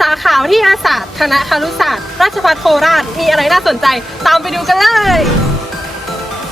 สาขาวิทยาศาสตร์ คณะครุศาสตร์ ราชภัฏโคราช มีอะไรน่าสนใจ ตามไปดูกันเลย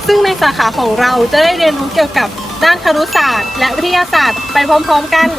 ซึ่งในสาขาของเราจะได้เรียนรู้เกี่ยวกับด้านครุศาสตร์ และวิทยาศาสตร์ไปพร้อมๆกัน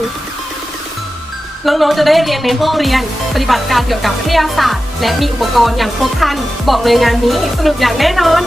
น้องๆ จะได้เรียนในห้องเรียน ปฏิบัติการเกี่ยวกับวิทยาศาสตร์ และมีอุปกรณ์อย่างครบครัน บอกเลยงานนี้สนุกอย่างแน่นอน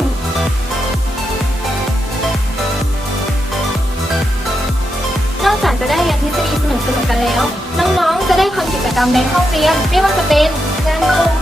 สนุกกันแล้ว น้องๆ จะได้ทำกิจกรรมในห้องเรียน ไม่ว่าจะเป็นงานกลุ่ม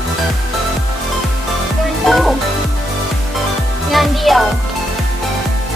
งานคู่งานเดี่ยว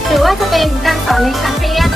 หรือว่าจะเป็นการสอนในชั้นเรียน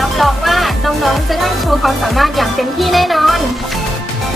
รับรองว่าน้องๆ จะได้โชว์ความสามารถอย่างเต็มที่แน่นอน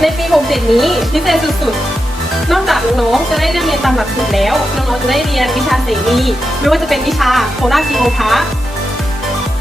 ในปี 67 นี้พิเศษสุดๆ นอกจากน้องๆ จะได้เรียนตามหลักสูตรแล้ว น้องๆ จะได้เรียนวิชาเสรีไม่ว่าจะเป็นวิชาโคราชจีโอพาร์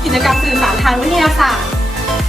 กิจกรรมสื่อสารทางวิทยาศาสตร์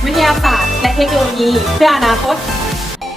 วิทยาศาสตร์ และเทคโนโลยี เพื่ออนาคต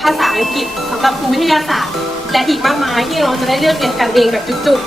ภาษาอังกฤษสำหรับครูวิทยาศาสตร์ และอีกมากมายที่น้องจะได้เลือกเรียนกันเองแบบจุก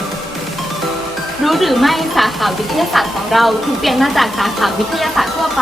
ๆ รู้หรือไม่สาขาวิทยาศาสตร์ของเราถูกเปลี่ยนมาจากสาขาวิทยาศาสตร์ทั่วไป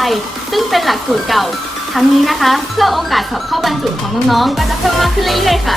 ซึ่งเป็นหลักสูตรเก่า ทั้งนี้นะคะ เพื่อโอกาสสอบเข้าบรรจุของน้องๆ ก็จะเพิ่มมากขึ้นเรื่อยๆค่ะ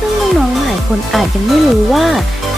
ซึ่งน้องๆหลายคนอาจยังไม่รู้ว่า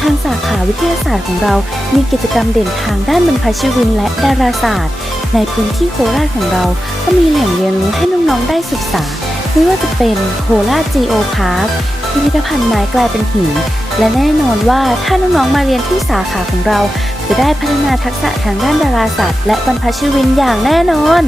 ทางสาขาวิทยาศาสตร์ของเรา มีกิจกรรมเด่นทางด้านบรรพชีวินและดาราศาสตร์ ในพื้นที่โคราชของเรา ก็มีแหล่งเรียนรู้ให้น้องๆได้ศึกษา ไม่ว่าจะเป็นโคราชจีโอพาร์คพิพิธภัณฑ์ไม้กลายเป็นหิน และแน่นอนว่าถ้าน้องๆมาเรียนที่สาขาของเรา จะได้พัฒนาทักษะทางด้านดาราศาสตร์ และบรรพชีวินอย่างแน่นอน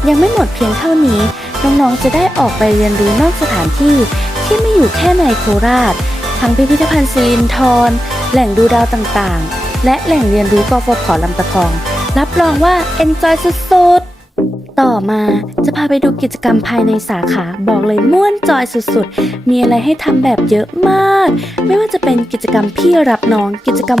ยังไม่หมดเพียงเท่านี้น้องๆจะได้ออกไปเรียนรู้นอกสถานที่ที่ไม่อยู่แค่ในโคราช ทั้งพิพิธภัณฑ์ศิรินทร แหล่งดูดาวต่างๆ และแหล่งเรียนรู้กฟผลำตะคอง รับรองว่า enjoy สุดๆ ต่อมาจะพาไปดูกิจกรรมภายในสาขาบอกเลยม่วนจอยสุดๆ มีอะไรให้ทำแบบเยอะมาก ไม่ว่าจะเป็นกิจกรรมพี่รับน้อง กิจกรรม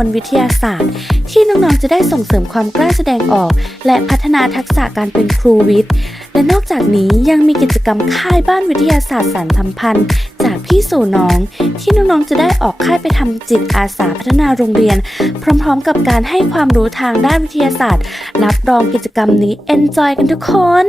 วันวิทยาศาสตร์ ที่น้องๆจะได้ส่งเสริมความกล้าแสดงออก และพัฒนาทักษะการเป็นครูวิทย์และนอกจากนี้ยังมีกิจกรรมค่ายบ้านวิทยาศาสตร์สารสัมพันธ์ จากพี่สู่น้อง ที่น้องๆจะได้ออกค่ายไปทำจิตอาสาพัฒนาโรงเรียน พร้อมๆ กับการให้ความรู้ทางด้านวิทยาศาสตร์ รับรองกิจกรรมนี้ enjoy กันทุกคน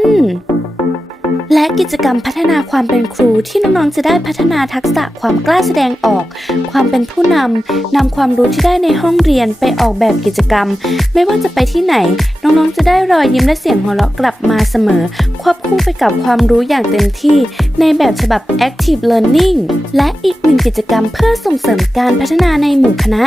และกิจกรรมพัฒนาความเป็นครูที่น้องๆจะได้พัฒนาทักษะความกล้าแสดงออก ความเป็นผู้นำนำความรู้ที่ได้ในห้องเรียนไปออกแบบกิจกรรม ไม่ว่าจะไปที่ไหน น้องๆจะได้รอยยิ้มและเสียงหัวเราะกลับมาเสมอ ควบคู่ไปกับความรู้อย่างเต็มที่ ในแบบฉบับ Active Learning และอีกหนึ่งกิจกรรมเพื่อส่งเสริมการพัฒนาในหมู่คณะ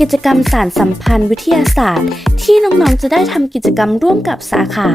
กิจกรรมสารสัมพันธ์วิทยาศาสตร์ ที่น้องๆจะได้ทำกิจกรรมร่วมกับสาขา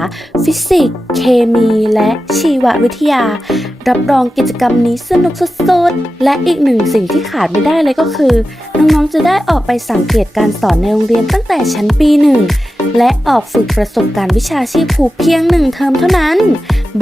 ฟิสิกส์เคมี และชีววิทยา รับรองกิจกรรมนี้สนุกสุดๆ และอีกหนึ่งสิ่งที่ขาดไม่ได้เลยก็คือ น้องๆจะได้ออกไปสังเกตการสอนในโรงเรียนตั้งแต่ชั้นปีหนึ่งและออกฝึกประสบการณ์วิชาชีพครูเพียงหนึ่งเทอมเท่านั้น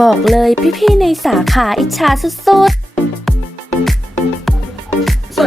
บอกเลยพี่ๆในสาขาอิจฉาสุดๆ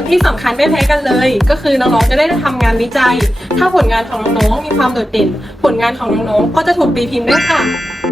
ที่สำคัญไม่แพ้กันเลย ก็คือน้องๆจะได้ทำงานวิจัย ถ้าผลงานของน้องๆมีความโดดเด่น ผลงานของน้องๆก็จะถูกตีพิมพ์ด้วยค่ะ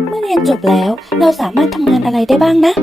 เมื่อเรียนจบแล้วเราสามารถทำงานอะไรได้บ้างนะ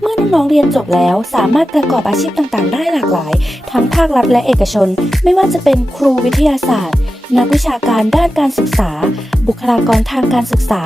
เมื่อน้องๆเรียนจบแล้วสามารถประกอบอาชีพต่างๆ ได้หลากหลาย ทั้งภาครัฐและเอกชน ไม่ว่าจะเป็นครูวิทยาศาสตร์ นักวิชาการด้านการศึกษา บุคลากรทางการศึกษา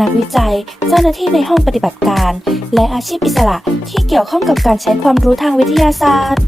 นักวิจัย เจ้าหน้าที่ในห้องปฏิบัติการ และอาชีพอิสระที่เกี่ยวข้องกับการใช้ความรู้ทางวิทยาศาสตร์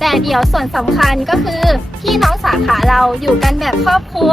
แต่เดี๋ยวส่วนสำคัญก็คือพี่น้องสาขาเราอยู่กันแบบครอบครัว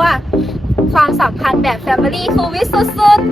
ความสัมพันธ์แบบ Family คูวิทสุดๆ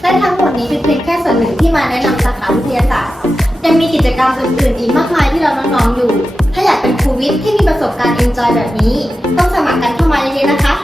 และทั้งหมดนี้เป็นเพียงแค่ส่วนหนึ่งที่มาแนะนำสาขาวิทยาศาสตร์ ยังมีกิจกรรมอื่นๆอีกมากมายที่เราน้องๆอยู่ ถ้าอยากเป็นครูวิทย์ที่มีประสบการณ์ enjoy แบบนี้ ต้องสมัครกันเข้ามาเยอะๆนะคะ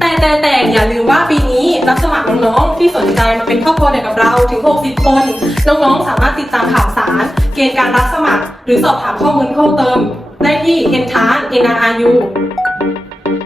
แต่แต่แต่อย่าลืมว่าปีนี้รับสมัครน้องๆที่สนใจมาเป็นครอบครัวเดียวกับเราถึง 60 คน น้องๆ สามารถติดตามข่าวสาร เกณฑ์การรับสมัคร หรือสอบถามข้อมูลเพิ่มเติม ได้ที่ e n t a n NRU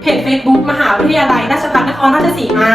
เพจ Facebook มหาวิทยาลัยราชภัฏนครราชสีมา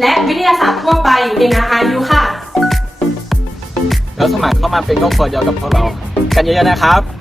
และวิทยาศาสตร์ทั่วไป NRU ค่ะ แล้วสมัครเข้ามาเป็นครอบครัวเดียวกับพวกเรา กันเยอะๆนะครับ